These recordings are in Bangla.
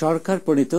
সরকার প্রণীত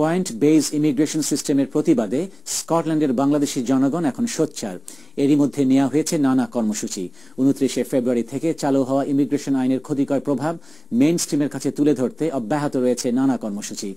পয়েন্ট বেজ ইমিগ্রেশন সিস্টেমের প্রতিবাদে স্কটল্যান্ডের বাংলাদেশি জনগণ এখন সোচ্চার। এরই মধ্যে নেওয়া হয়েছে নানা কর্মসূচি। উনত্রিশে ফেব্রুয়ারি থেকে চালু হওয়া ইমিগ্রেশন আইনের ক্ষতিকর প্রভাব মেইন স্ট্রিমের কাছে তুলে ধরতে অব্যাহত রয়েছে নানা কর্মসূচি।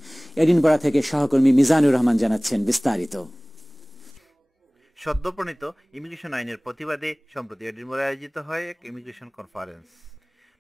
এডিনবরা থেকে সহকর্মী মিজানুর রহমান জানাচ্ছেন বিস্তারিত। সদ্যপ্রণীত ইমিগ্রেশন আইনের প্রতিবাদে সম্প্রতি এডিনবরায় আয়োজিত হয় এক ইমিগ্রেশন কনফারেন্স।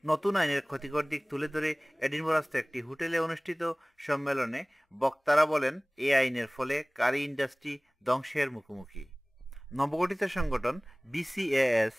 নতুন আইনের ক্ষতিকর দিক তুলে ধরে এডিনবরাস্ত একটি হোটেলে অনুষ্ঠিত সম্মেলনে বক্তারা বলেন, এ আইনের ফলে কারি ইন্ডাস্ট্রি ধ্বংসের মুখোমুখি। নবগঠিত সংগঠন বিসিএএস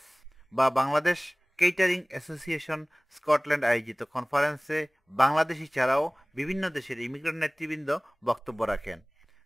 বা বাংলাদেশ কেটারিং অ্যাসোসিয়েশন স্কটল্যান্ড আয়োজিত কনফারেন্সে বাংলাদেশি ছাড়াও বিভিন্ন দেশের ইমিগ্রেন্ট নেতৃবৃন্দ বক্তব্য রাখেন।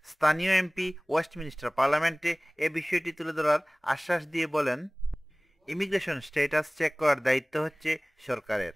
স্থানীয় এমপি ওয়েস্টমিনিস্টার পার্লামেন্টে এ বিষয়টি তুলে ধরার আশ্বাস দিয়ে বলেন ইমিগ্রেশন স্ট্যাটাস চেক করার দায়িত্ব হচ্ছে সরকারের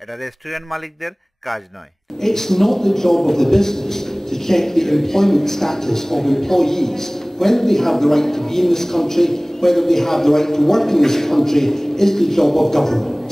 এটা রেস্টুরেন্ট মালিকদের কাজ নয় It's not the job of the business to check the employment status of employees, whether they have the right to be in this country, whether they have the right to work in this country, is the job of government.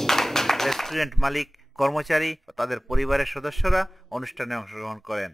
Restaurant মালিক কর্মচারী ও তাদের পরিবারের সদস্যরা অনুষ্ঠানে অংশগ্রহণ করেন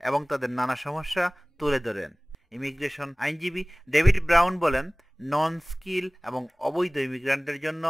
এবং তাদের নানা সমস্যা তুলে ধরেন ইমিগ্রেশন আইনজীবী ডেভিড ব্রাউন বলেন নন স্কিল এবং অবৈধ ইমিগ্রান্টের জন্য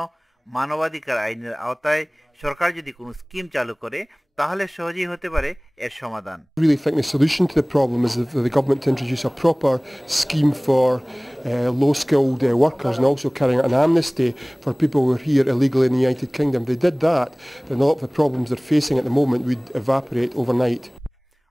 মানবাধিকার আইনের আওতায় সরকার যদি কোনো স্কিম চালু করে তাহলে সহজেই হতে পারে এর সমাধান really think the solution to the problem is for the government to introduce a proper scheme for uh, low-skilled uh, workers and also carrying out an amnesty for people who are here illegally in the United Kingdom. They did that, then a lot of the problems they're facing at the moment would evaporate overnight.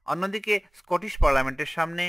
অন্যদিকে স্কটিশ পার্লামেন্টের সামনে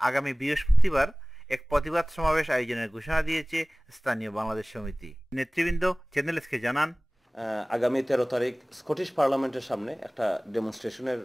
আগামী বৃহস্পতিবার এক প্রতিবাদ সমাবেশ আয়োজনের ঘোষণা দিয়েছে স্থানীয় বাংলাদেশ সমিতি। নেতৃবৃন্দ চ্যানেলসকে জানান। আগামী তেরো তারিখ স্কটিশ পার্লামেন্টের সামনে একটা ডেমনস্ট্রেশনের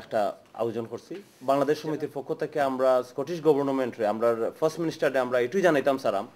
একটা আয়োজন করছি। বাংলাদেশ সমিতির পক্ষ থেকে আমরা স্কটিশ গভর্নমেন্টে আমরা ফার্স্ট মিনিস্টারে আমরা এটুই জানাইতাম সারাম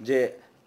যে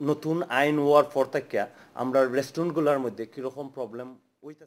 নতুন আইন হওয়ার পর থেকে আমরা রেস্টুরেন্টগুলোর মধ্যে কীরকম প্রবলেম হইতে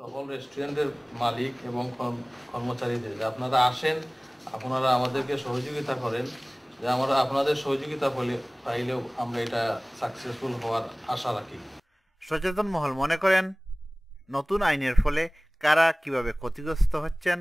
সকল রেস্টুরেন্টের মালিক এবং কর্মচারীদের যে আপনারা আসেন আপনারা আমাদেরকে সহযোগিতা করেন যে আমরা আপনাদের সহযোগিতা পেলে পাইলেও আমরা এটা সাকসেসফুল হওয়ার আশা রাখি। সচেতন মহল মনে করেন নতুন আইনের ফলে কারা কীভাবে ক্ষতিগ্রস্ত হচ্ছেন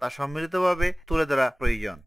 তা সম্মিলিতভাবে তুলে ধরা প্রয়োজন।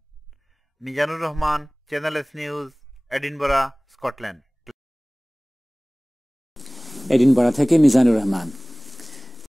Mizanur Rahman channel S news Edinburgh Scotland Edinburgh থেকে মিজানুর রহমান।